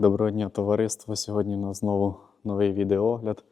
доброго дня, товариство. Сьогодні у нас знову новий відеоогляд.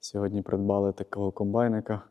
Сьогодні придбали такого комбайника.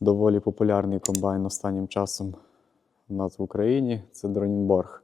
Доволі популярний комбайн останнім часом у нас в Україні. Це Дронінборг.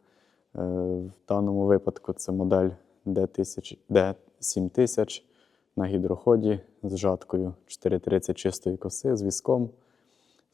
Е, В даному випадку це модель D1000 D7000 на гідроході з жаткою 430 чистої коси з візком,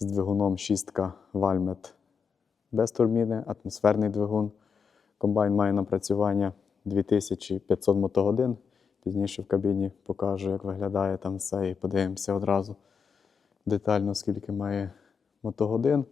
з двигуном 6 Valmet без турбіни, атмосферний двигун. Комбайн має напрацювання 2500 мотогодин. Пізніше в кабіні покажу, як виглядає там все, і подивимося одразу детально, скільки має мотогодин.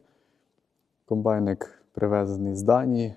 Комбайник привезений з Данії,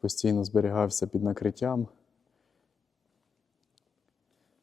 постійно зберігався під накриттям.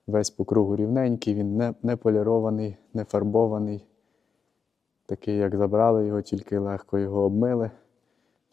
Весь по кругу рівненький, він не, не полірований, не фарбований. Такий, як забрали його, тільки легко його обмили.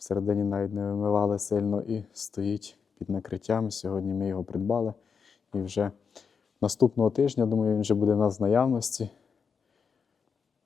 Всередині навіть не вимивали сильно і стоїть під накриттям. Сьогодні ми його придбали. І вже наступного тижня, думаю, він вже буде в нас в наявності.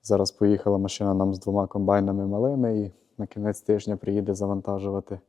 Зараз поїхала машина нам з двома комбайнами малими, і на кінець тижня приїде завантажувати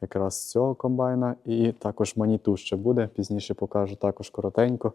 якраз цього комбайна. І також маніту ще буде. Пізніше покажу також коротенько.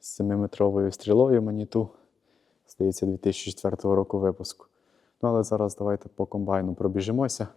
З 7-метровою стрілою маніту. Здається, 2004 року випуску. Ну, але зараз давайте по комбайну пробіжимося.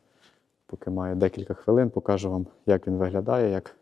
Поки маю декілька хвилин, покажу вам, як він виглядає, як,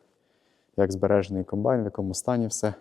як збережений комбайн, в якому стані все.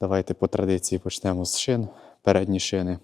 Давайте по традиції почнемо з шин. Передні шини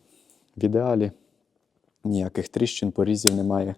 в ідеалі. Ніяких тріщин, порізів немає.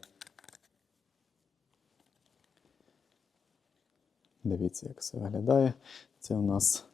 Дивіться, як все виглядає. Це у нас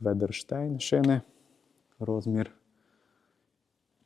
Ведерштейн шини. Розмір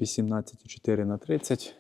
18,4 на 30.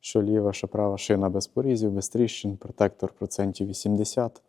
Що ліва, що права шина без порізів, без тріщин, протектор процентів 80.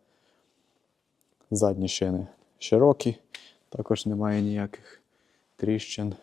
Задні шини широкі, також немає ніяких тріщин,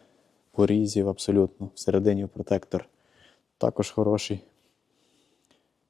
порізів абсолютно. Всередині протектор також хороший.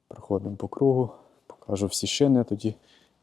Проходимо по кругу, покажу всі шини, тоді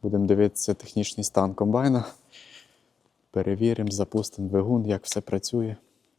будемо дивитися технічний стан комбайна. Перевіримо, запустимо двигун, як все працює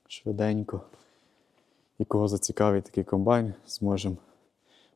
швиденько. І кого зацікавить такий комбайн, зможемо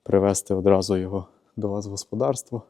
привезти одразу його до вас в господарство.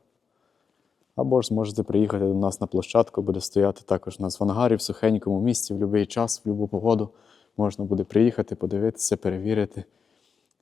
Або ж зможете приїхати до нас на площадку, буде стояти також у нас в ангарі, в сухенькому місці, в будь-який час, в будь-яку погоду. Можна буде приїхати, подивитися, перевірити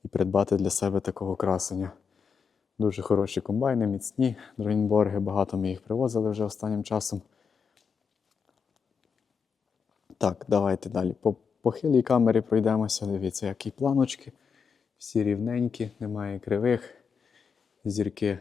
і придбати для себе такого красення. Дуже хороші комбайни, міцні, дронінборги, багато ми їх привозили вже останнім часом. Так, давайте далі. По похилій камері пройдемося. Дивіться, які планочки. Всі рівненькі, немає кривих. Зірки,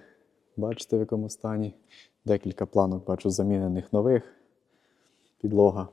бачите, в якому стані. Декілька планок бачу замінених нових. Підлога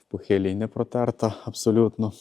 в похилій не протерта абсолютно.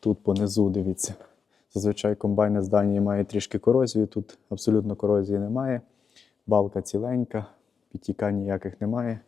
Тут понизу, дивіться. Зазвичай комбайни з мають трішки корозію, тут абсолютно корозії немає. Балка ціленька, підтікань ніяких немає.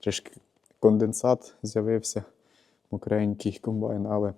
Трішки конденсат з'явився, мокренький комбайн, але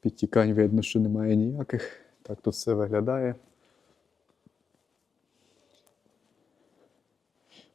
підтікань видно, що немає ніяких. Так тут все виглядає.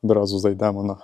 Одразу зайдемо на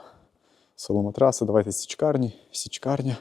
соломотраси. Давайте січкарні. Січкарня,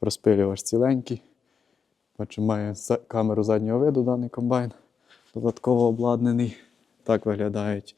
розпилювач ціленький. Бачу, має камеру заднього виду даний комбайн. Додатково обладнаний. Так виглядають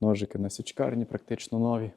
ножики на січкарні, практично нові.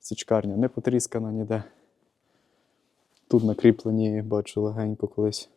Січкарня не потріскана ніде. Тут на кріпленні, бачу, легенько колись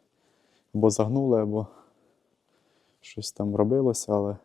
або загнули, або щось там робилося, але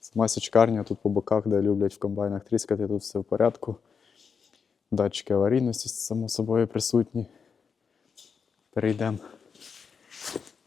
сама січкарня тут по боках, де люблять в комбайнах тріскати, тут все в порядку. Датчики аварійності, само собою, присутні. Перейдемо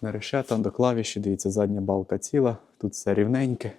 на решета, до клавіші. Дивіться, задня балка ціла, тут все рівненьке,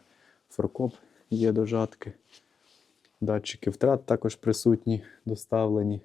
форкоп є до жатки. Датчики втрат також присутні, доставлені.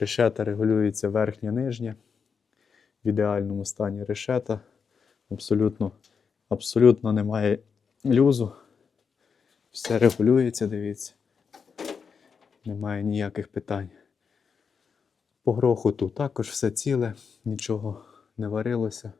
Решета регулюється верхня нижня. В ідеальному стані решета. Абсолютно, абсолютно немає люзу. Все регулюється, дивіться. Немає ніяких питань. По грохоту також все ціле, нічого не варилося.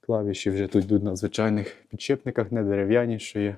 Клавіші вже тут йдуть на звичайних підшипниках, не дерев'яні, що є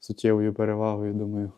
суттєвою перевагою, думаю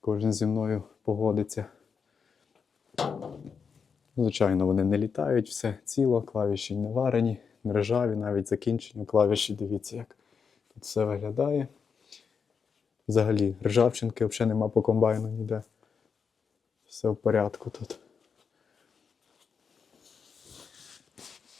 кожен зі мною погодиться. Звичайно, вони не літають, все ціло, клавіші не варені, не ржаві, навіть закінчення клавіші, дивіться, як Тут все виглядає. Взагалі, ржавчинки взагалі нема по комбайну ніде. Все в порядку тут.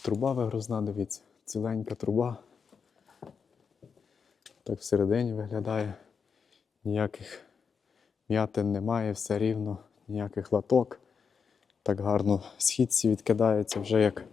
Труба вигрузна, дивіться, ціленька труба. Так всередині виглядає. Ніяких м'ятин немає, все рівно, ніяких латок. Так гарно східці відкидаються вже як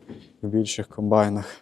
в більших комбайнах.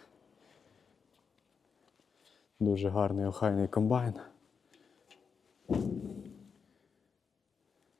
Дуже гарний охайний комбайн.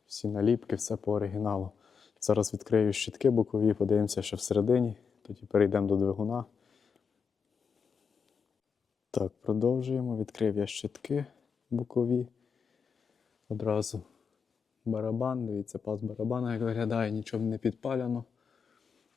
Всі наліпки, все по оригіналу. Зараз відкрию щитки бокові, подивимося, що всередині. Тоді перейдемо до двигуна. Так, продовжуємо. Відкрив я щитки бокові. Одразу барабан. Дивіться, пас барабана, як виглядає, нічого не підпаляно.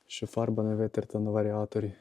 Ще фарба не витерта на варіаторі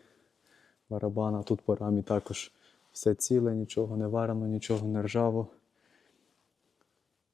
барабана. Тут по рамі також все ціле, нічого не варено, нічого не ржаво.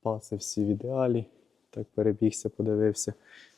Паси всі в ідеалі. Так перебігся, подивився.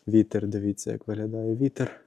Вітер, дивіться, як виглядає вітер.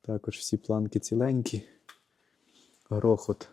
Також всі планки ціленькі. Грохот.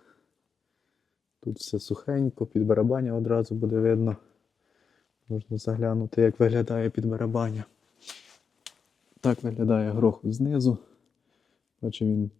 Тут все сухенько, під барабаня одразу буде видно. Можна заглянути, як виглядає під барабаня. Так виглядає грохот знизу. Бачу, він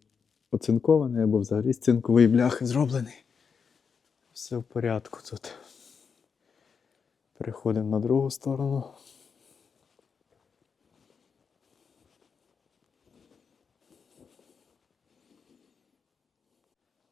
оцинкований або взагалі з цинкової бляхи зроблений. Все в порядку тут. Переходимо на другу сторону.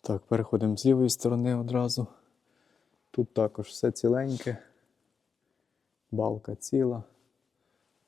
Так, переходимо з лівої сторони одразу. Тут також все ціленьке. Балка ціла.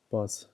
Пас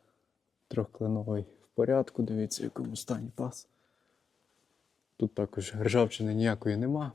трьохкленовий в порядку. Дивіться, в якому стані пас. Тут також ржавчини ніякої нема.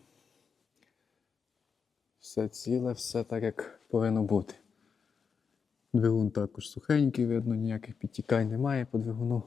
Все ціле, все так, як повинно бути. Двигун також сухенький, видно, ніяких підтікань немає по двигуну.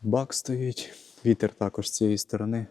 Бак стоїть. Вітер також з цієї сторони.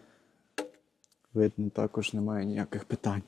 Видно, також немає ніяких питань.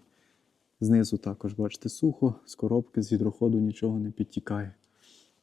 Знизу також, бачите, сухо, з коробки з гідроходу нічого не підтікає.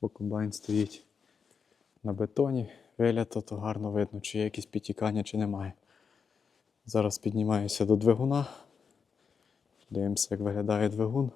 Бо комбайн стоїть на бетоні, вилято, то гарно видно, чи є якісь підтікання, чи немає. Зараз піднімаюся до двигуна. Дивимося, як виглядає двигун.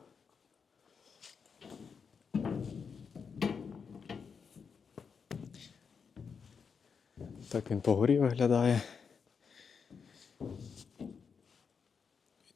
Так він по горі виглядає.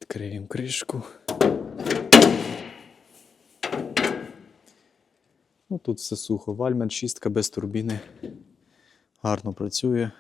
Відкриємо кришку. Ну, тут все сухо. Вальмен шістка без турбіни. Гарно працює.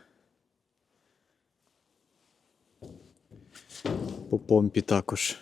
По помпі також.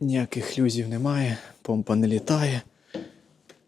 Ніяких люзів немає, помпа не літає.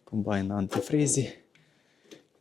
Комбайн на антифризі.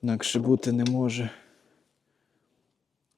Інакше бути не може.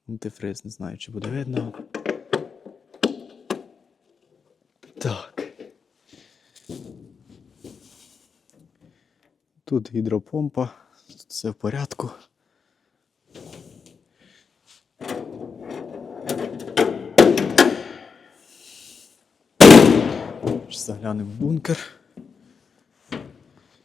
Антифриз не знаю, чи буде видно. Так. Тут гідропомпа, тут все в порядку. Заглянемо в бункер.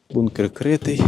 Бункер критий.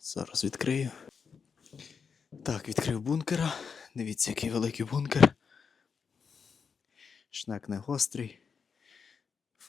Зараз відкрию. Так, відкрив бункера. Дивіться, який великий бункер. Шнек не гострий.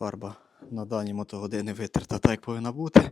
Фарба на дані мотогодини витерта так, як повинна бути.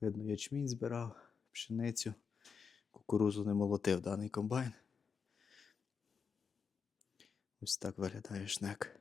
Видно, ячмінь збирав, пшеницю, кукурузу не молотив даний комбайн. Ось так виглядає шнек.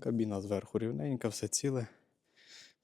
Кабіна зверху рівненька, все ціле.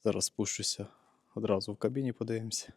Зараз спущуся одразу в кабіні, подивимося.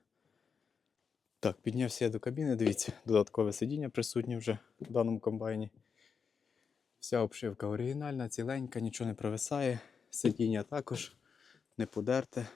Так, піднявся я до кабіни, дивіться, додаткове сидіння присутнє вже в даному комбайні. Вся обшивка оригінальна, ціленька, нічого не провисає. Сидіння також не подерте.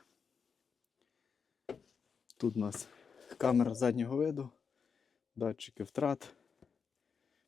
Тут у нас камера заднього виду, датчики втрат,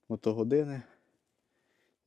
мотогодини.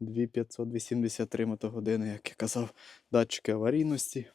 2583 мотогодини, як я казав, датчики аварійності.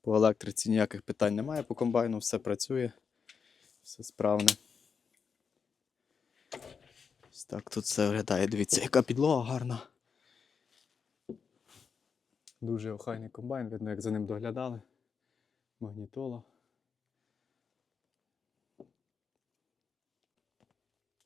По електриці ніяких питань немає, по комбайну все працює, все справне. Ось так тут все виглядає. Дивіться, яка підлога гарна. Дуже охайний комбайн, видно, як за ним доглядали. Магнітола.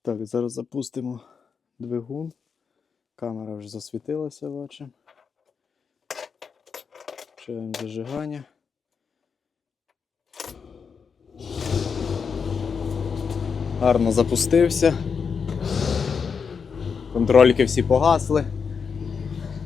Так, зараз запустимо двигун. Камера вже засвітилася, бачимо. Чуємо зажигання. Гарно запустився. Контрольки всі погасли.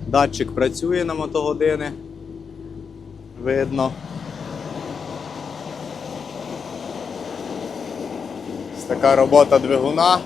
Датчик працює на мотогодини. Видно. Ось така робота двигуна.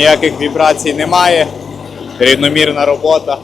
Ніяких вібрацій немає. Рівномірна робота.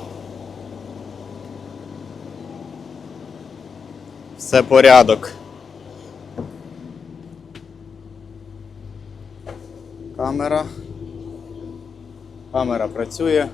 Все порядок. Камера. Камера працює.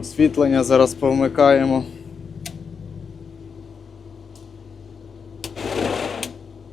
Освітлення зараз повмикаємо.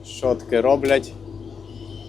Щотки роблять.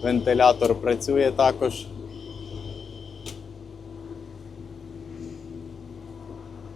Вентилятор працює також.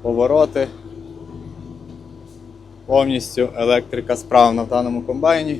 Повороти. Повністю електрика справна в даному комбайні.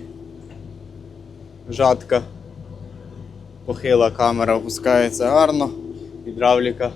Жатка. Похила камера опускається гарно. Гідравліка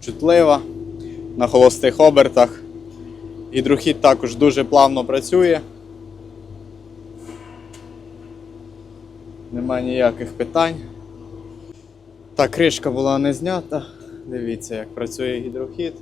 чутлива. На холостих обертах. Гідрохід також дуже плавно працює. Нема ніяких питань. Так, кришка була не знята. Дивіться, як працює гідрохід.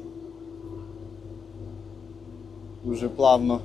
Дуже плавно,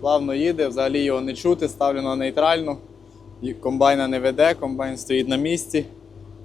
плавно їде, взагалі його не чути, ставлю на нейтральну. Комбайна не веде, комбайн стоїть на місці.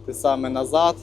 Те саме назад.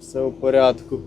Все у порядку.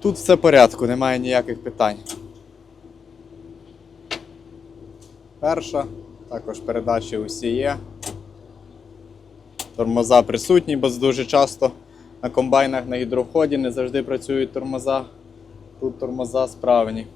Тут все в порядку, немає ніяких питань. Перша, також передачі усі є. Тормоза присутні, бо дуже часто на комбайнах на гідроході не завжди працюють тормоза. Тут тормоза справні.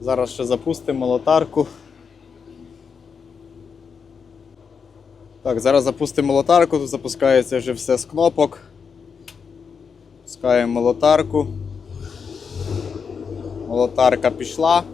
Зараз ще запустимо молотарку. Так, зараз запустимо молотарку, тут запускається вже все з кнопок. Пускаємо молотарку. Молотарка пішла.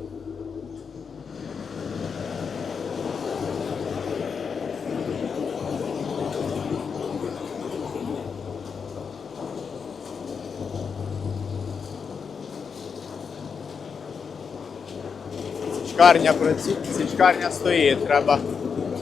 Січкарня працює, січкарня стоїть, треба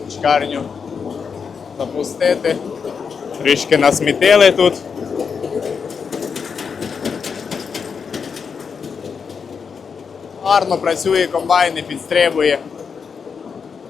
січкарню запустити. Трішки насмітили тут. Гарно працює комбайн, не підстрибує.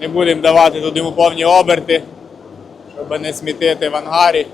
Не будемо давати тут йому повні оберти, щоб не смітити в ангарі.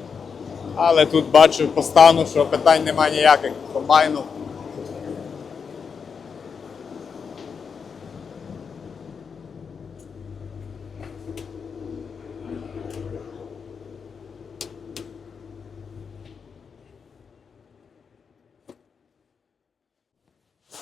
Але тут бачу по стану, що питань немає ніяких комбайну.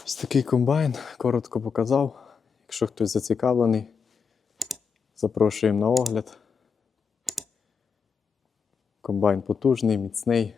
Ось такий комбайн, коротко показав. Якщо хтось зацікавлений, запрошуємо на огляд. Комбайн потужний, міцний.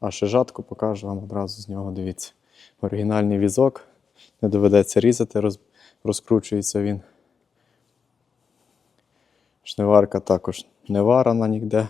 А ще жатку покажу вам одразу з нього. Дивіться. Оригінальний візок. Не доведеться різати, роз... розкручується він. Шниварка також не варена ніде.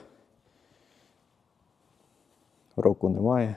Року немає.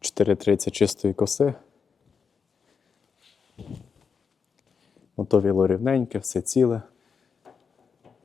4,30 чистої коси. Мотовіло рівненьке, все ціле.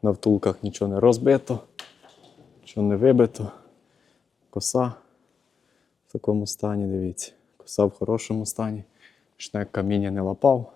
На втулках нічого не розбито, нічого не вибито. Коса в такому стані, дивіться. Коса в хорошому стані. Шнек каміння не лапав.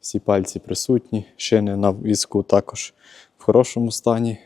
Всі пальці присутні. Шини на візку також в хорошому стані.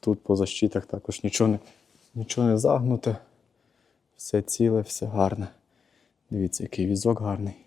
Тут по защитах також нічого не, нічого не загнуте. Все ціле, все гарне. Дивіться, який візок гарний.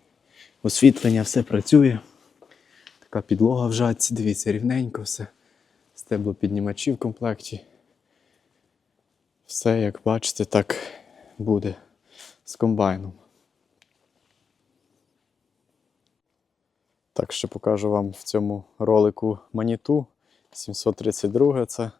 Освітлення все працює. Така підлога в жатці, дивіться, рівненько все. Стеблопіднімачі в комплекті. Все, як бачите, так буде з комбайном. Так, ще покажу вам в цьому ролику Маніту 732. Це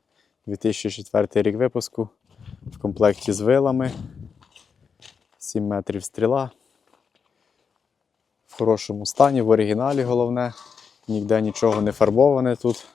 2004 рік випуску. В комплекті з вилами. 7 метрів стріла. В хорошому стані, в оригіналі головне. Ніде нічого не фарбоване тут,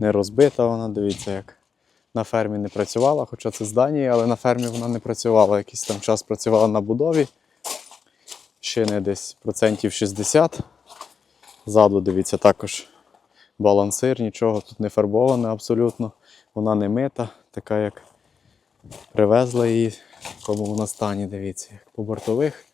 не розбита вона. Дивіться, як на фермі не працювала, хоча це з Данії, але на фермі вона не працювала. Якийсь там час працювала на будові. Шини десь процентів 60. Ззаду, дивіться, також балансир, нічого тут не фарбоване абсолютно. Вона не мита, така як привезла її, в якому вона стані, дивіться, як по бортових.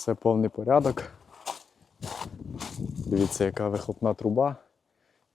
Все повний порядок. Дивіться, яка вихлопна труба,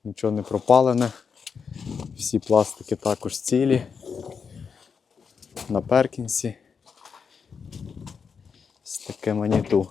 нічого не пропалене. Всі пластики також цілі. На Перкінсі. Ось таке маніту.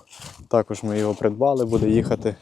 Також ми його придбали, буде їхати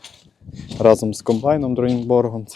разом з комбайном Дроїнборгом.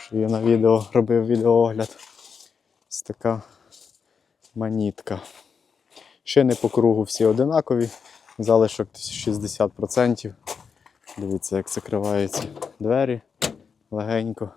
Що я на відео робив відеоогляд. Ось така манітка. Шини по кругу всі одинакові, залишок 60%. Дивіться, як закриваються двері легенько.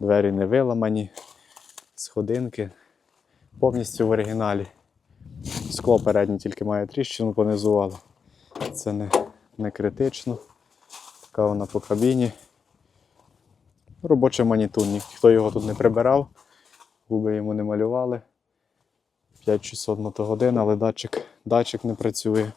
Двері не виламані, сходинки повністю в оригіналі. Скло переднє тільки має тріщину понизу, але це не, не критично. Така вона по кабіні. Робоча маніту, ніхто його тут не прибирав, губи йому не малювали. 5600 мотогодин, але датчик, датчик не працює.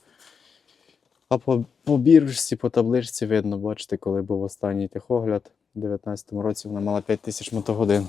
А по, по біржці, по табличці видно, бачите, коли був останній техогляд, у 2019 році вона мала 5000 мотогодин.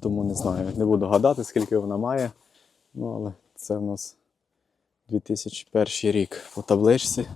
Тому не знаю, не буду гадати, скільки вона має. Ну, але це в нас 2001 рік по табличці.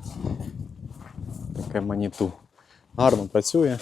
Таке маніту. Гарно працює.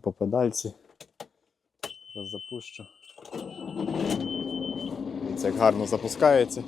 По педальці. Зараз запущу. Це як гарно запускається.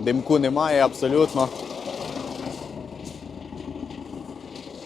Димку немає абсолютно.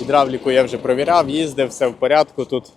Гідравліку я вже провіряв, їздив, все в порядку тут.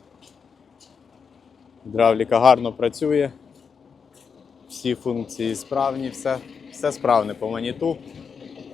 Гідравліка гарно працює. Всі функції справні, все, все справне по маніту.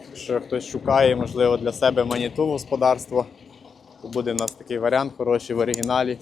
Якщо хтось шукає, можливо, для себе маніту в господарство, то буде в нас такий варіант хороший в оригіналі.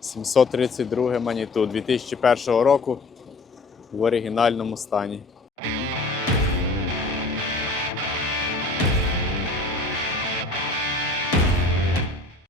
732 маніту 2001 року в оригінальному стані.